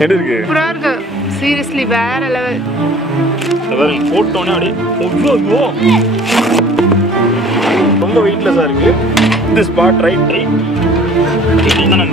எப்படி இருக்கு. சூப்பராக இருக்கு சீரியஸ்லி வேற லெவல் போட்டோன்னே அப்படியே ரொம்ப வெயிட்லெஸ்ஸாக இருக்கு. இந்த ஸ்பாட் ரைட் ரைட்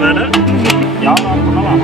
வேலை யாரும் பண்ணலாம்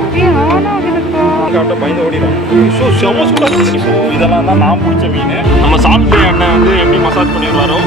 காட்ட பயந்து ஓடிடும் ஸோ செம சூடாக ஸோ இதெல்லாம் தான் நான் பிடிச்ச மீன். நம்ம சால்ட் எண்ணெய் வந்து எப்படி மசாஜ் பண்ணிடுறாரோ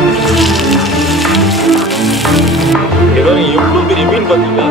ஏதோ எவ்வளோ பெரிய மீன் பார்த்தீங்களா?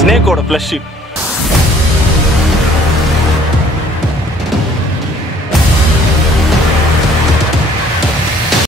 ஸ்னேக்கோட ஃப்ளஷ்